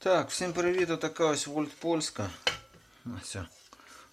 Так, всім привіт, отака ось вольт польська. Ось,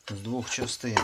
з двох частин.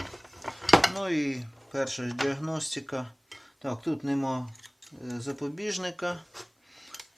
Ну і перша ж діагностика. Так, тут нема е, запобіжника.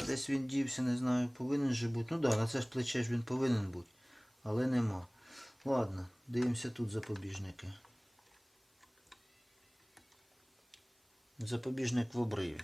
Десь він дівся, не знаю, повинен же бути. Ну так, да, на це ж плече ж він повинен бути. Але нема. Ладно, дивимося тут запобіжники. Запобіжник в обриві.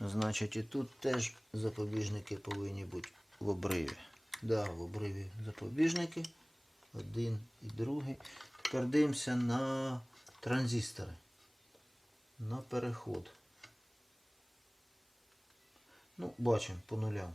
Значить, і тут теж запобіжники повинні бути в обриві. Да, в обриві запобіжники. Один і другий. Тепер дивимося на транзистори. На переход. Ну, бачимо по нулям.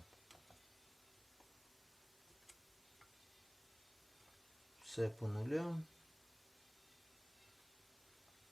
Все по нулям.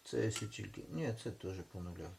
Це якщо тільки. Ні, це теж по нулям.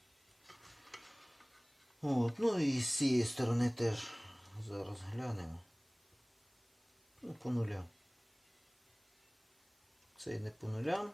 От, ну і з цієї сторони теж зараз глянемо. Ну, по нулям. Цей не по нулям.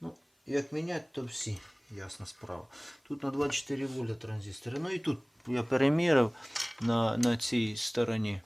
Ну, як міняти, то всі, ясна справа. Тут на 24 вольта транзистори. Ну і тут я перемірив на, на цій стороні.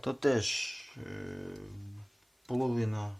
То теж е, половина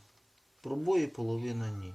пробої, половина ні.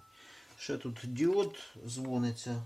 Ще тут діод дзвониться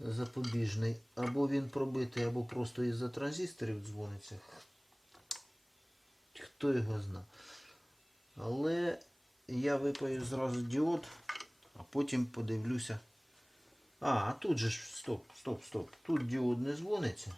запобіжний. Або він пробитий, або просто із-за транзисторів дзвониться. Хто його зна. Але я випаю зразу діод, а потім подивлюся. А, тут же ж, стоп, стоп, стоп. Тут діод не дзвониться.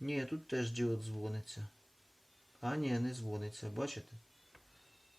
Ні, тут теж діод дзвониться. А, ні, не дзвониться, бачите?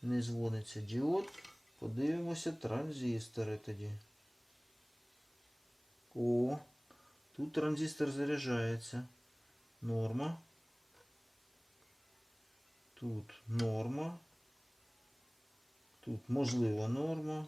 Не дзвониться діод. Подивимося транзистори тоді. О, тут транзистор заряджається. Норма. Тут норма. Тут можливо норма.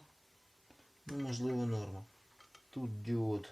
Ну, можливо, норма. Тут діод.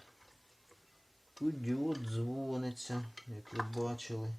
Тут діод дзвониться, як ви бачили.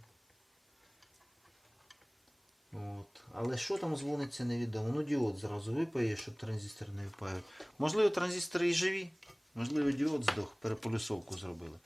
От. Але що там дзвониться, невідомо. Ну діод зразу випає, щоб транзистор не випаяв. Можливо, транзистори і живі. Можливо, діод здох, переполюсовку зробили.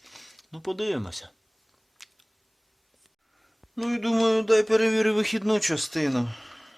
Ну, подивимося. Ну і думаю, дай перевірю вихідну частину.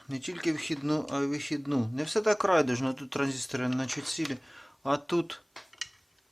Не тільки вхідну, а й вихідну. Не все так райдужно. Тут транзистори наче цілі. А тут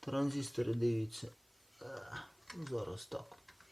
транзистори, дивіться. Ну, Зараз так.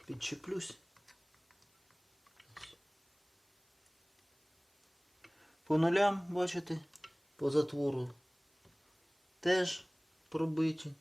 Підчеплюсь. По нулям, бачите, по затвору теж пробиті.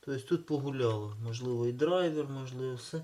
Тобто тут погуляло. Можливо і драйвер, можливо все.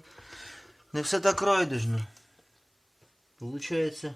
Не все так райдужно. Получається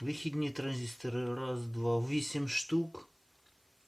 вихідні транзистори раз, два, вісім штук.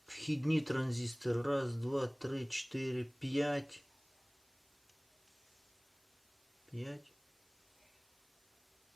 Вхідні транзистори раз, два, три, чотири, п'ять. П'ять.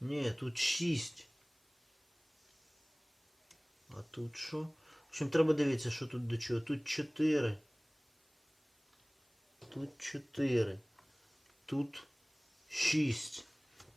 Ні, тут шість. А тут що? В общем, треба дивитися, що тут до чого. Тут 4. Тут 4. Тут 6.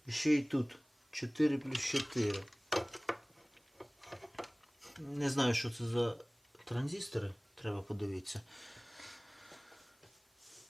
І ще й тут 4 плюс 4. Не знаю, що це за транзистори. Треба подивитися.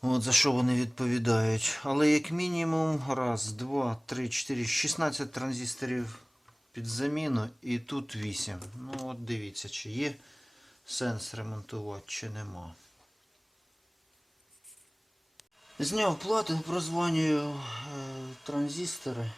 От за що вони відповідають. Але як мінімум раз, два, три, чотири, 16 транзисторів під заміну і тут 8. Ну от дивіться, чи є сенс ремонтувати, чи нема. Зняв плату, прозванюю транзистори.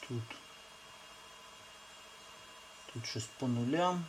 Тут. Тут щось по нулям.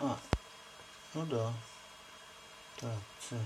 А, ну да. Так, це.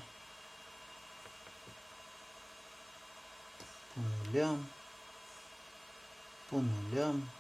По нулям. По нулям.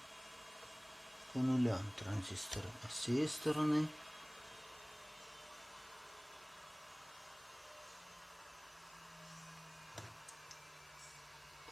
По нулям транзистори. А з цієї сторони.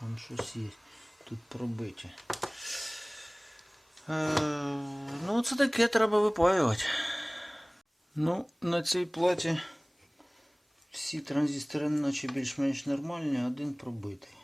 Там щось є. Тут пробиті. Е, ну, це таке треба випаювати. Ну, на цій платі всі транзистори наче більш-менш нормальні, один пробитий.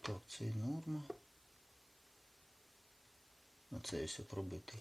Так, це і норма. А це ось пробитий.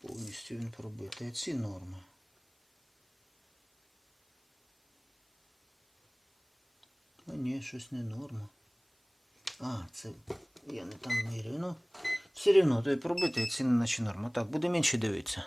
Повністю він пробитий. А ці норми. Ні, щось не норма. А, це я не там міряю. Ну, все рівно, той пробитий, а ці не наче норма. Так, будемо інші дивитися.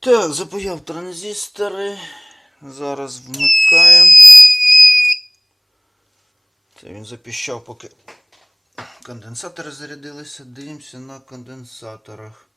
Так, запаяв транзистори. Зараз вмикаємо. Це він запіщав, поки конденсатори зарядилися. Дивимося на конденсаторах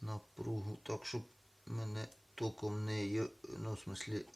напругу. Так, щоб мене током не, є- ну, в смислі,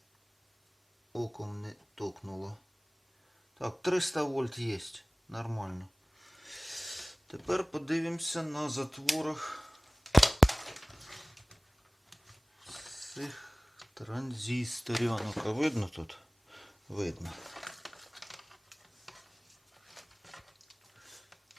оком не токнуло. Так, 300 вольт є. Нормально. Тепер подивимося на затворах цих транзисторів. Ну-ка, видно тут? Видно.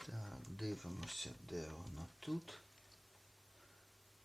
Так, дивимося, де воно тут.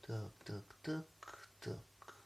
Так, так, так, так.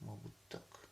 Мабуть, так.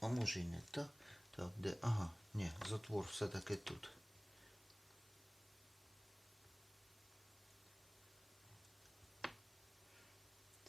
А може і не так. Так, де? Ага, ні, затвор все-таки тут.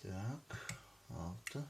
Так, авто.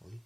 Ой.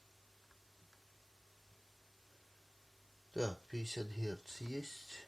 Так, 50 Герц есть.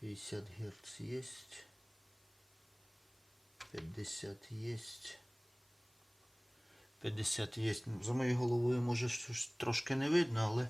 50 Герц есть. 50 есть. 50 є. За моєю головою може щось трошки не видно, але.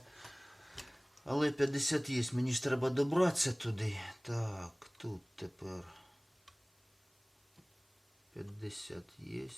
Але 50 є. Мені ж треба добратися туди. Так, тут тепер. 50 є.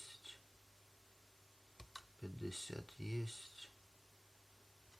50 є.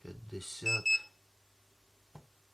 50.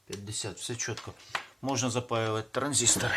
50. Все чітко. Можна запаювати транзистори.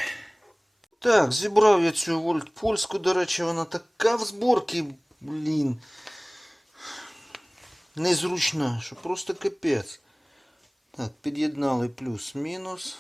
Так, зібрав я цю вольт польську, до речі, вона така в зборці, блін. Незручна, що просто капець. Так, під'єднали плюс-мінус.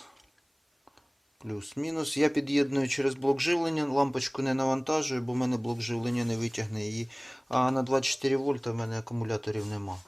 Плюс-мінус. Я під'єдную через блок живлення, лампочку не навантажую, бо в мене блок живлення не витягне її. А на 24 вольта в мене акумуляторів нема.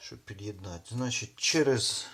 Щоб під'єднати. Значить, через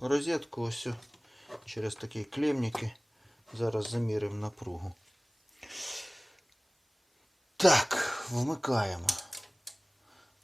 розетку ось через такі клемники. Зараз заміримо напругу. Так, вмикаємо.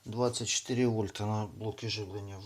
24 вольта на блоки живлення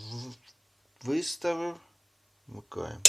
виставив. Вмикаємо.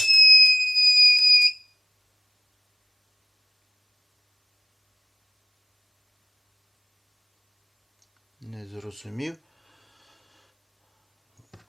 Не зрозумів.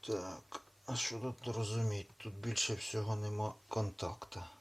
Так, а що тут розуміти? Тут більше всього нема контакта.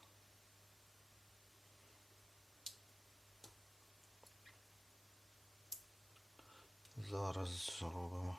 Зараз зробимо.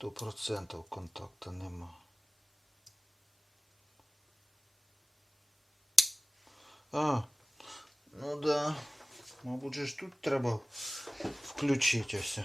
100% контакту нема. А, ну да. Мабуть, же ж тут треба включити ось.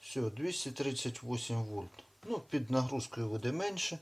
Все, 238 вольт. Ну, під нагрузкою буде менше.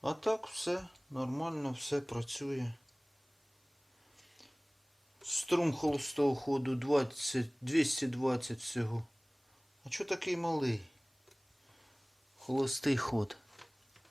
А так все нормально, все працює. Струм холостого ходу 20, 220 всього. А чого такий малий? Холостий ход.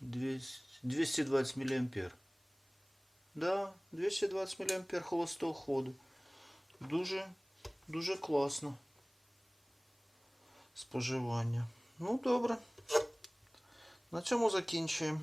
220 мА. Да, 220 мА холостого ходу. Дуже, дуже класно. Споживання. Ну, добре. На цьому закінчуємо.